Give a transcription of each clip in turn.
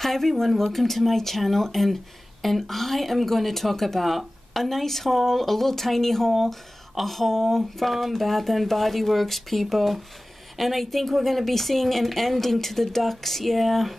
Hi everyone, welcome to my channel and and I am going to talk about a nice haul, a little tiny haul, a haul from Bath and Body Works people. And I think we're going to be seeing an ending to the ducks. Yeah.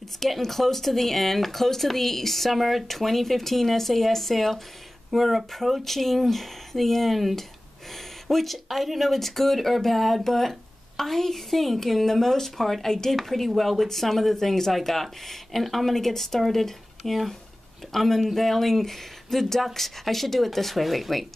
It's getting close to the end, close to the summer 2015 SAS sale. We're approaching the end. Which I don't know if it's good or bad, but I think, in the most part, I did pretty well with some of the things I got. And I'm going to get started. Yeah. I'm unveiling the ducks. I should do it this way. Wait, wait.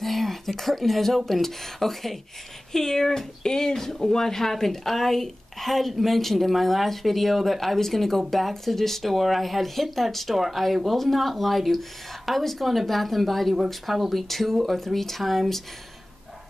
There, the curtain has opened. Okay, here is what happened. I had mentioned in my last video that I was going to go back to the store. I had hit that store. I will not lie to you. I was going to Bath and Body Works probably two or three times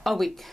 a week.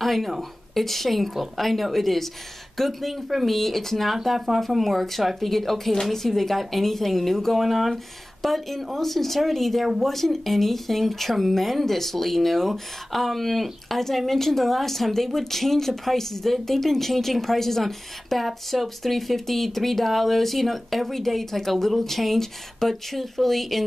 I know. It's shameful. I know it is. Good thing for me, it's not that far from work, so I figured, okay, let me see if they got anything new going on. But in all sincerity, there wasn't anything tremendously new. Um, as I mentioned the last time, they would change the prices. They, they've been changing prices on bath soaps, three fifty, three dollars. You know, every day it's like a little change. But truthfully, in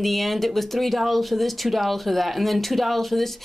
the end, it was three dollars for this, two dollars for that, and then two dollars for this.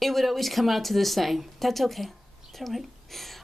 It would always come out to the same. That's okay. It's all right.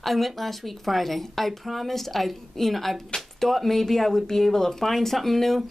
I went last week Friday. I promised. I, you know, I thought maybe I would be able to find something new.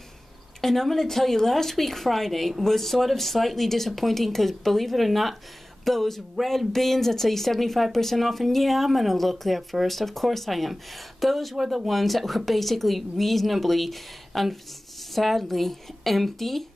And I'm going to tell you, last week Friday was sort of slightly disappointing because, believe it or not, those red bins that say 75% off, and yeah, I'm going to look there first. Of course I am. Those were the ones that were basically reasonably, and sadly, empty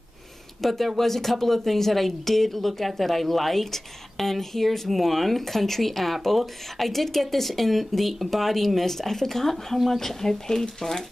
but there was a couple of things that I did look at that I liked. And here's one, Country Apple. I did get this in the body mist. I forgot how much I paid for it.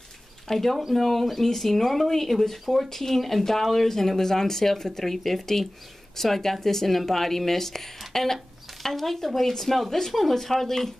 I don't know. Let me see. Normally it was $14 and it was on sale for $3.50. So I got this in the body mist. And I like the way it smelled. This one was hardly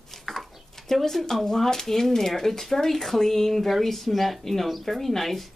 there wasn't a lot in there. It's very clean, very smell, you know, very nice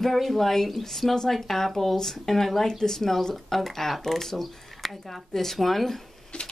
very light, smells like apples, and I like the smells of apples, so I got this one,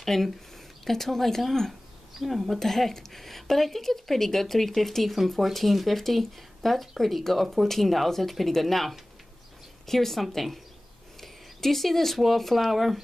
and that's all I got. Yeah, what the heck? But I think it's pretty good. 350 from 1450. That's pretty good. Or uh, $14. That's pretty good. Now, here's something. Do you see this wallflower?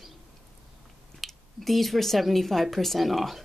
These were 75% off.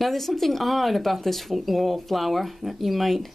Now, there's something odd about this wallflower that you might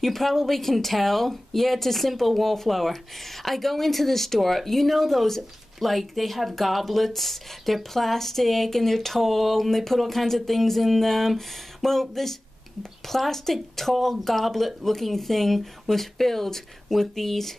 you probably can tell. Yeah, it's a simple wallflower. I go into the store. You know those like they have goblets. They're plastic and they're tall and they put all kinds of things in them. Well, this plastic tall goblet looking thing was filled with these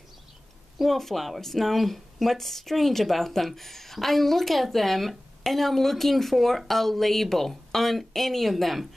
wallflowers. Now, what's strange about them? I look at them and I'm looking for a label on any of them.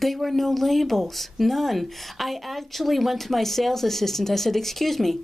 There were no labels, none. I actually went to my sales assistant. I said, "Excuse me,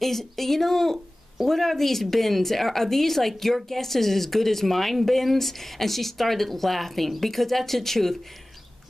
is you know what are these bins? Are, are, these like your guess is as good as mine bins?" And she started laughing because that's the truth.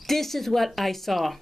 This is what I saw.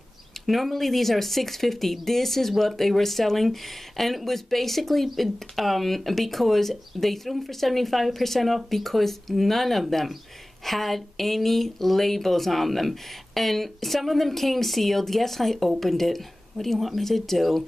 Normally these are 650. This is what they were selling, and it was basically um, because they threw them for 75% off because none of them had any labels on them. And some of them came sealed. Yes, I opened it. What do you want me to do?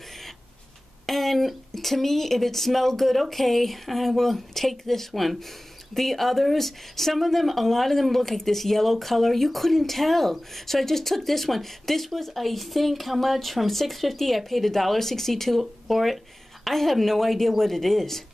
And to me, if it smelled good, okay, I will take this one. The others, some of them, a lot of them look like this yellow color. You couldn't tell. So I just took this one. This was, I think, how much? From 6.50, I paid $1.62 for it. I have no idea what it is.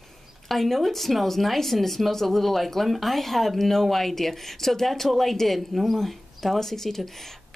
I know it smells nice and it smells a little like lemon. I have no idea. So that's all I did. No lie. $1.62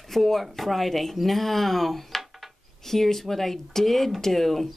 for Friday. Now, here's what I did do.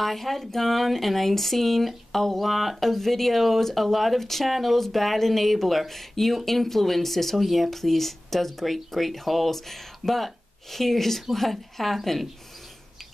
I had gone and I'd seen a lot of videos, a lot of channels, Bad Enabler. You influence this. Oh yeah, please. Does great, great hauls. But here's what happened.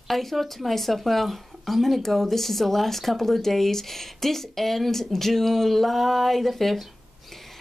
I thought to myself, well, I'm going to go. This is the last couple of days. This ends July the 5th.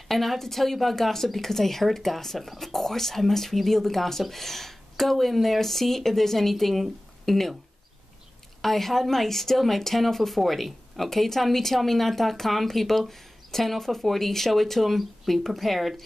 And I have to tell you about gossip because I heard gossip. Of course, I must reveal the gossip. Go in there, see if there's anything new. I had my still my 10 off of 40. Okay, it's on retailmenot.com, people. 10 off of 40. Show it to them. Be prepared.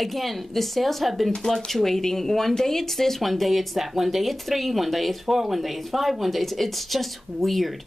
Again, the sales have been fluctuating. One day it's this, one day it's that. One day it's three, one day it's four, one day it's five, one day it's it's just weird.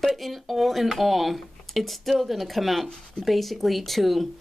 But in all in all, it's still going to come out basically to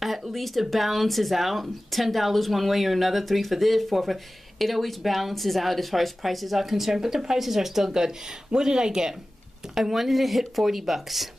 at least it balances out. Ten dollars one way or another, three for this, four for. It always balances out as far as prices are concerned, but the prices are still good. What did I get? I wanted to hit forty bucks.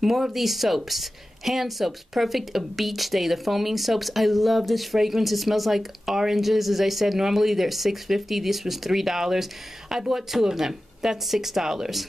More of these soaps. Hand soaps, perfect a beach day. The foaming soaps. I love this fragrance. It smells like oranges. As I said, normally they're six fifty. This was three dollars. I bought two of them. That's six dollars.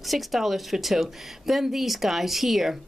Six dollars for two. Then these guys here.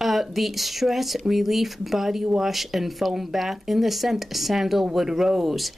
Uh, the Stress Relief Body Wash and Foam Bath in the scent Sandalwood Rose.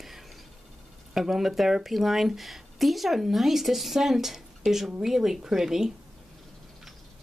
Aromatherapy line. These are nice. This scent is really pretty.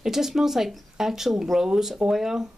It just smells like actual rose oil.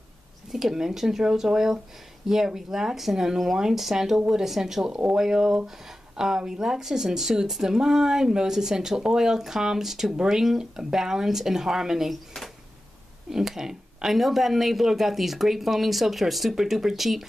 I think it mentions rose oil. Yeah, relax and unwind sandalwood essential oil. Uh, relaxes and soothes the mind. Rose essential oil calms to bring balance and harmony. Okay. I know Bad Enabler got these great foaming soaps are super duper cheap.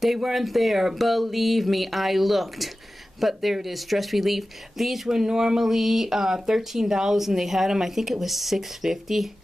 They weren't there. Believe me, I looked. But there it is, stress relief. These were normally uh, $13 and they had them, I think it was six fifty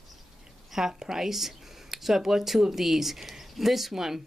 half price. So I bought two of these. This one,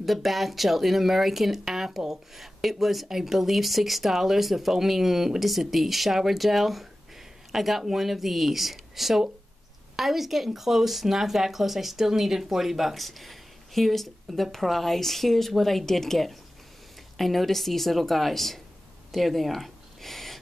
the bath gel in American Apple. It was, I believe, six dollars. The foaming, what is it? The shower gel. I got one of these. So I was getting close, not that close. I still needed forty bucks. Here's the prize. Here's what I did get. I noticed these little guys. There they are.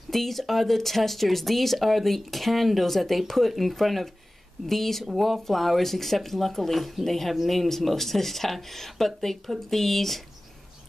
These are the testers. These are the candles that they put in front of these wallflowers, except luckily they have names most of the time, but they put these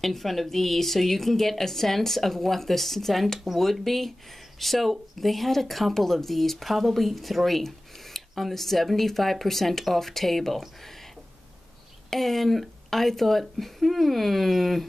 in front of these so you can get a sense of what the scent would be. So they had a couple of these, probably three, on the 75% off table. And I thought, hmm,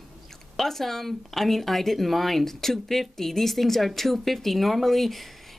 awesome. I mean, I didn't mind. 250. These things are 250. Normally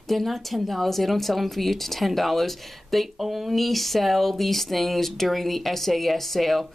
they're not ten dollars. They don't sell them for you to ten dollars. They only sell these things during the SAS sale.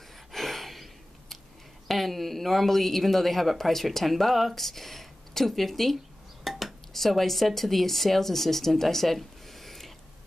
And normally, even though they have a price for ten bucks, two fifty. So I said to the sales assistant, I said,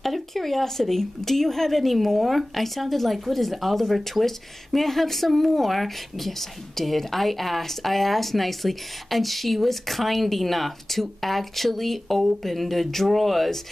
out of curiosity, do you have any more? I sounded like, what is it, Oliver Twist? May I have some more? Yes, I did. I asked. I asked nicely. And she was kind enough to actually open the drawers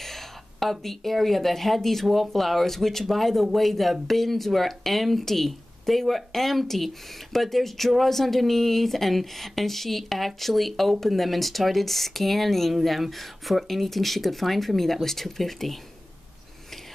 of the area that had these wallflowers, which, by the way, the bins were empty they were empty but there's drawers underneath and and she actually opened them and started scanning them for anything she could find for me that was 250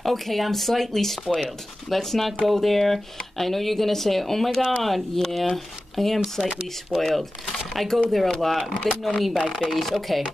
Okay, I'm slightly spoiled. Let's not go there. I know you're going to say, oh my God, yeah, I am slightly spoiled. I go there a lot. They know me by face. Okay,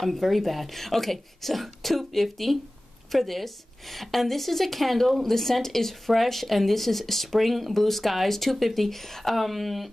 I'm very bad. Okay, so 250 for this. And this is a candle. The scent is fresh, and this is Spring Blue Skies, 250. Um,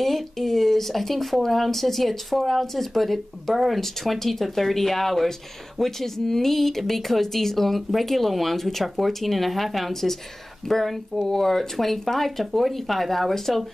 it is, I think, four ounces. Yeah, it's four ounces, but it burns 20 to 30 hours, which is neat because these regular ones, which are 14 and a half ounces, burn for 25 to 45 hours. So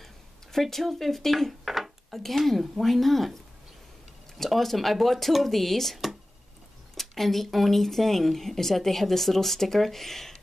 for 250, again, why not? It's awesome. I bought two of these. And the only thing is that they have this little sticker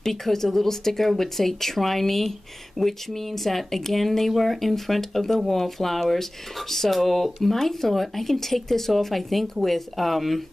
because the little sticker would say try me which means that again they were in front of the wallflowers so my thought i can take this off i think with um,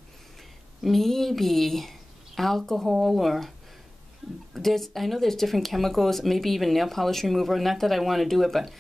maybe alcohol or there's i know there's different chemicals maybe even nail polish remover not that i want to do it but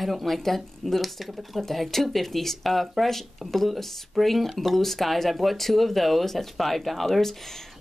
I don't like that little sticker, but what the heck? Two fifty. Uh, fresh blue spring blue skies. I bought two of those. That's five dollars.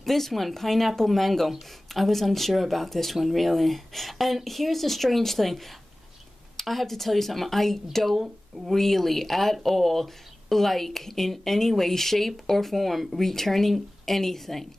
This one, pineapple mango. I was unsure about this one, really. And here's the strange thing. I have to tell you something. I don't really at all like in any way, shape, or form returning anything.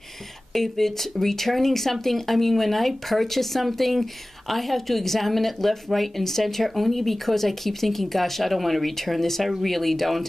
If it's returning something, I mean, when I purchase something, I have to examine it left, right, and center only because I keep thinking, gosh, I don't want to return this. I really don't.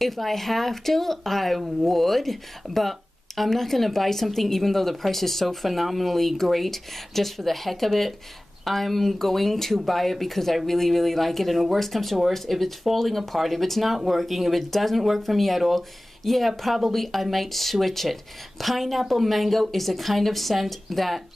If I have to, I would, but I'm not going to buy something even though the price is so phenomenally great just for the heck of it. I'm going to buy it because I really, really like it. And the worst comes to worst, if it's falling apart, if it's not working, if it doesn't work for me at all, yeah, probably I might switch it. Pineapple mango is a kind of scent that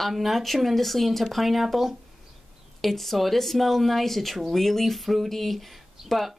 I'm not tremendously into pineapple. It sort of smells nice. It's really fruity, but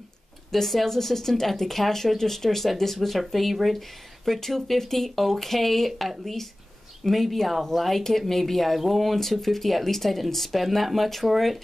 the sales assistant at the cash register said this was her favorite. For 250, okay, at least maybe I'll like it, maybe I won't. 250, at least I didn't spend that much for it.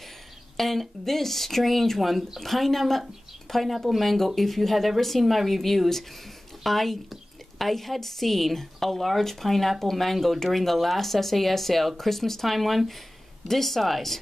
And this strange one, pineapple pineapple mango, if you had ever seen my reviews, I I had seen a large pineapple mango during the last SAS sale, Christmas time one, this size.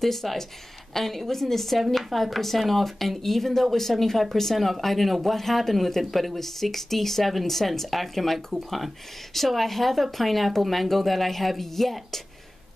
This size and it was in the 75% off and even though it was 75% off i don't know what happened with it but it was 67 cents after my coupon so i have a pineapple mango that i have yet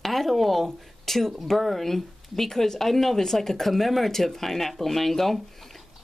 at all to burn because i don't know if it's like a commemorative pineapple mango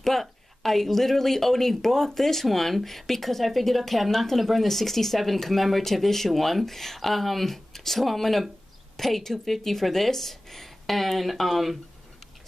but I literally only bought this one because I figured, okay, I'm not going to burn the 67 commemorative issue one. Um, so I'm going to pay 250 for this. And um,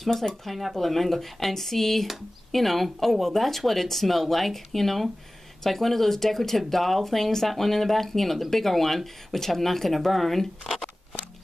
smells like pineapple and mango. And see, you know, oh, well, that's what it smelled like, you know. It's like one of those decorative doll things, that one in the back, you know, the bigger one, which I'm not going to burn.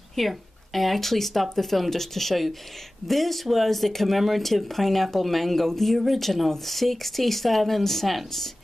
Here, I actually stopped the film just to show you. This was the commemorative pineapple mango, the original, 67 cents.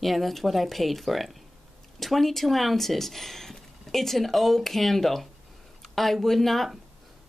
Yeah, that's what I paid for it. 22 ounces. It's an old candle. I would not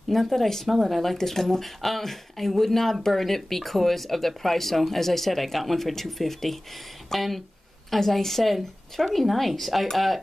not that I smell it, I like this one more. Um, I would not burn it because of the price. So, as I said, I got one for two fifty, and as I said, it's very nice. I uh,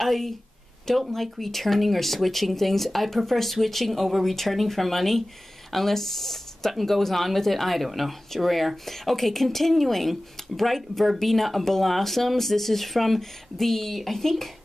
I don't like returning or switching things. I prefer switching over returning for money, unless something goes on with it. I don't know. It's rare. Okay, continuing. Bright Verbena Blossoms. This is from the I think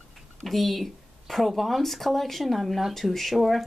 the Provence collection. I'm not too sure.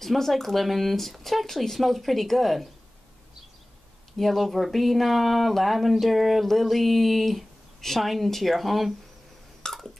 Smells like lemons. It actually smells pretty good. Yellow verbena, lavender, lily, shine into your home.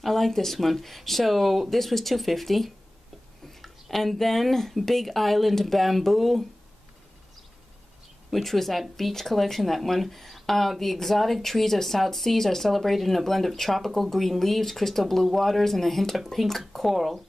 I like this one. So this was 250 And then Big Island Bamboo, which was that beach collection, that one. Uh, the exotic trees of South Seas are celebrated in a blend of tropical green leaves, crystal blue waters, and a hint of pink coral.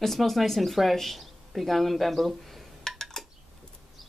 It smells nice and fresh. Big Island Bamboo.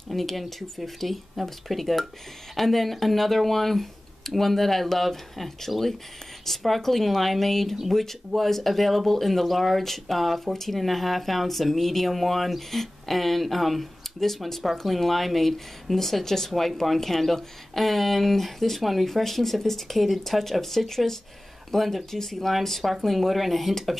And again, 250. That was pretty good. And then another one, one that I love actually, Sparkling Limeade, which was available in the large uh, 14 and a half ounce, the medium one, and um, this one, Sparkling Limeade. And this is just White Barn Candle. And this one, Refreshing Sophisticated Touch of Citrus, blend of juicy lime, sparkling water, and a hint of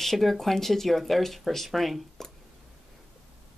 sugar quenches your thirst for spring.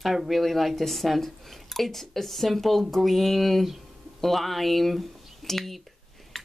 I really like this scent. It's a simple green lime, deep,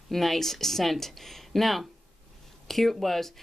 nice scent. Now, here it was.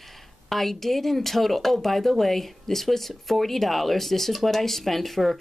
I did in total, oh, by the way, this was $40. This is what I spent for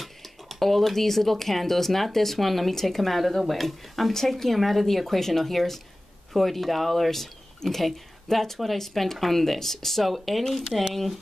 all of these little candles. Not this one. Let me take them out of the way. I'm taking them out of the equation. Oh, here's $40. Okay, that's what I spent on this. So anything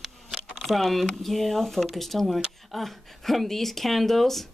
from, yeah, I'll focus, don't worry uh, from these candles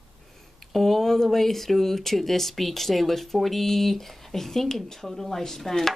all the way through to this beach. Day was 40 I think in total I spent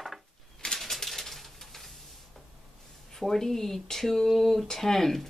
42.10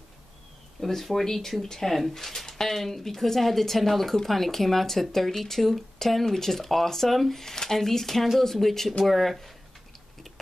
it was 42.10 and because I had the $10 coupon it came out to 32.10 which is awesome. And these candles which were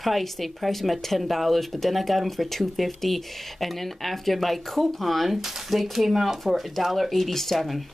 price. They priced them at ten dollars, but then I got them for two fifty, and then after my coupon, they came out for a dollar eighty-seven.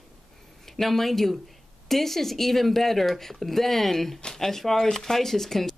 Now, mind you, this is even better than, as far as prices can,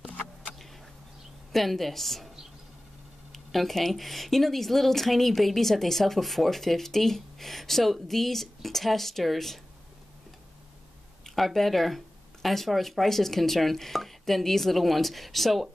than this. Okay, you know these little tiny babies that they sell for four fifty. So these testers are better as far as price is concerned than these little ones. So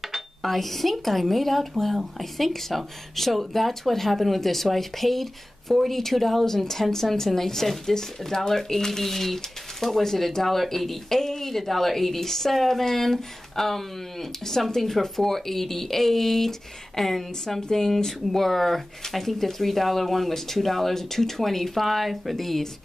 I think I made out well. I think so. So that's what happened with this. So I paid forty-two dollars and ten cents, and they said this dollar eighty. What was it? A dollar eighty-eight, a dollar eighty-seven. Um, some things were four eighty-eight, and some things were. I think the three dollar one was two dollars, two twenty-five for these.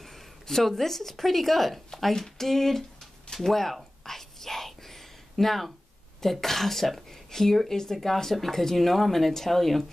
So this is pretty good. I did well. I yay. Now the gossip. Here is the gossip because you know I'm going to tell you.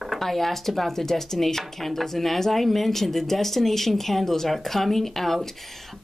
I asked about the destination candles, and as I mentioned, the destination candles are coming out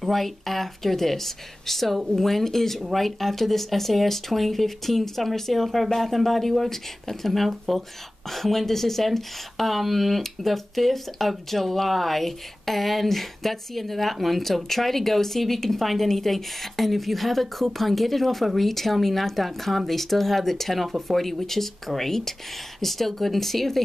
right after this. So, when is right after this SAS 2015 summer sale for Bath and Body Works? That's a mouthful. When does this end? Um, the 5th of July, and that's the end of that one. So, try to go see if you can find anything. And if you have a coupon, get it off of retailmenot.com. They still have the 10 off of 40, which is great. It's still good. And see if they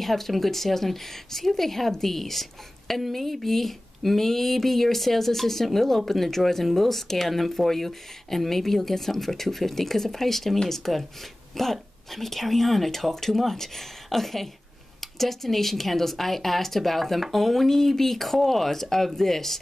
have some good sales and see if they have these. And maybe maybe your sales assistant will open the drawers and will scan them for you and maybe you'll get something for 250 because the price to me is good. But let me carry on. I talk too much. Okay. Destination candles, I asked about them only because of this.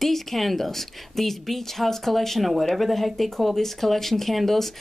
These candles, these beach house collection or whatever the heck they call these collection candles,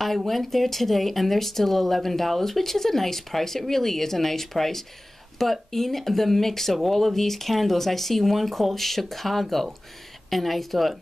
I went there today and they're still $11, which is a nice price. It really is a nice price. But in the mix of all of these candles, I see one called Chicago. And I thought,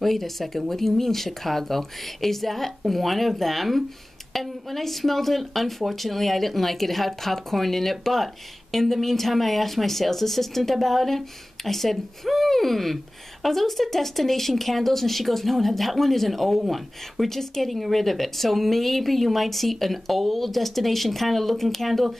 wait a second, what do you mean Chicago? Is that one of them? And when I smelled it, unfortunately, I didn't like it. It had popcorn in it. But in the meantime, I asked my sales assistant about it. I said, hmm, are those the destination candles? And she goes, no, that one is an old one. We're just getting rid of it. So maybe you might see an old destination kind of looking candle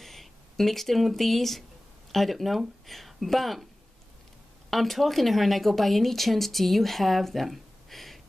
mixed in with these. I don't know. But I'm talking to her and I go, by any chance, do you have them?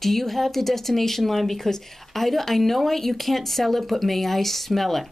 Do you have the destination line? Because I, don't, I know I, you can't sell it, but may I smell it?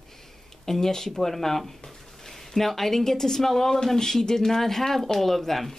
And yes, she brought them out. Now, I didn't get to smell all of them. She did not have all of them.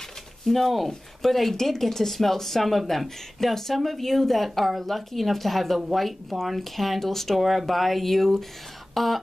No, but I did get to smell some of them. Now, some of you that are lucky enough to have the White Barn Candle Store by you uh,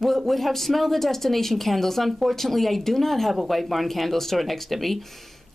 would have smelled the destination candles. Unfortunately, I do not have a White Barn Candle Store next to me.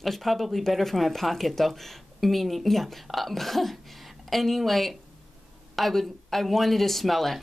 It's probably better for my pocket, though meaning yeah. Uh, anyway i would i wanted to smell it.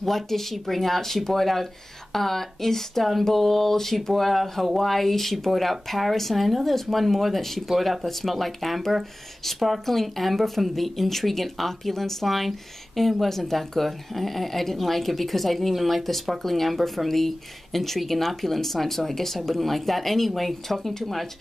What did she bring out? She brought out uh, istanbul she brought out hawaii she brought out paris and i know there's one more that she brought out that smelled like amber sparkling amber from the intrigue and opulence line. It wasn't that good. I, I, I didn't like it because i didn't even like the sparkling amber from the intrigue and opulence line so i guess i wouldn't like that. Anyway talking too much.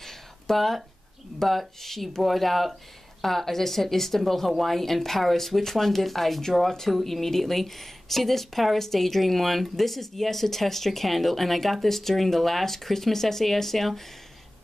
But but she brought out, uh, as I said, Istanbul, Hawaii, and Paris. Which one did I draw to immediately? See this Paris Daydream one? This is, yes, a tester candle, and I got this during the last Christmas SAS sale.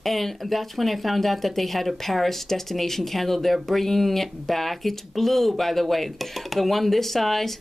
And that's when I found out that they had a Paris destination candle. They're bringing it back. It's blue, by the way. The one this size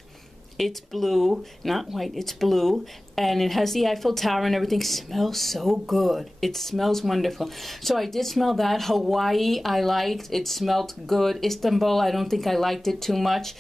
it's blue, not white, it's blue, and it has the Eiffel Tower and everything. Smells so good. It smells wonderful. So I did smell that. Hawaii, I liked. It smelled good. Istanbul, I don't think I liked it too much.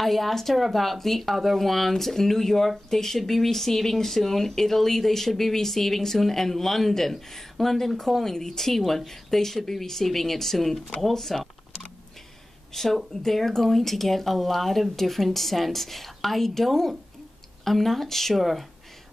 I asked her about the other ones. New York, they should be receiving soon. Italy, they should be receiving soon. And London, London Calling, the T one, they should be receiving it soon also. So they're going to get a lot of different scents. I don't, I'm not sure.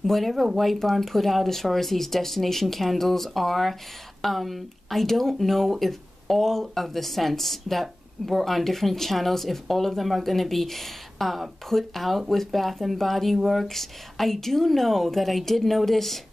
Whatever White Barn put out as far as these destination candles are, um, I don't know if all of the scents that were on different channels, if all of them are going to be uh, put out with Bath and Body Works. I do know that I did notice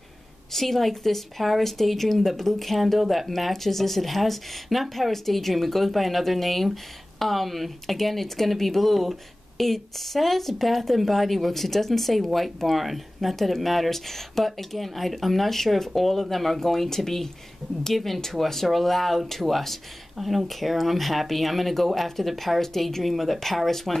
See, like this Paris Daydream, the blue candle that matches this. It has, not Paris Daydream, it goes by another name, um, again, it's going to be blue. It says Bath and Body Works. It doesn't say White Barn. Not that it matters. But again, I, am not sure if all of them are going to be given to us or allowed to us. I don't care. I'm happy. I'm going to go after the Paris Daydream or the Paris one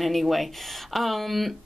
anyway. Um,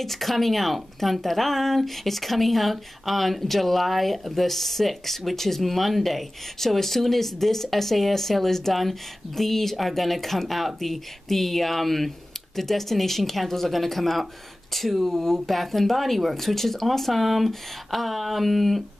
it's coming out. Dun, dun, dun. It's coming out on July the 6th, which is Monday. So as soon as this SAS sale is done, these are going to come out. The the um, the destination candles are going to come out to Bath and Body Works, which is awesome. Um,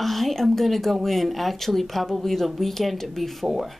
I am going to go in actually probably the weekend before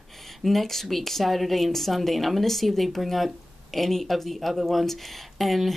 next week, Saturday and Sunday, and I'm going to see if they bring out any of the other ones. And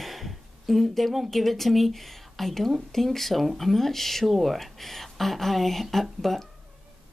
they won't give it to me. I don't think so. I'm not sure. I, I, I but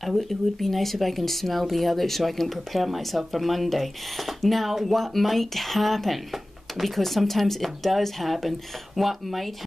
I w- it would be nice if I can smell the others so I can prepare myself for Monday. Now, what might happen? Because sometimes it does happen. What might